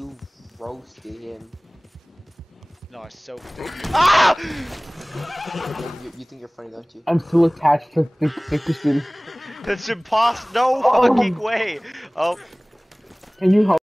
you roasted him. No, I soaked him. Ah! You, you think you're funny, don't you? I'm still attached to Vic Dickerson. That's impossible. No Oh. fucking way. Oh. Can you help?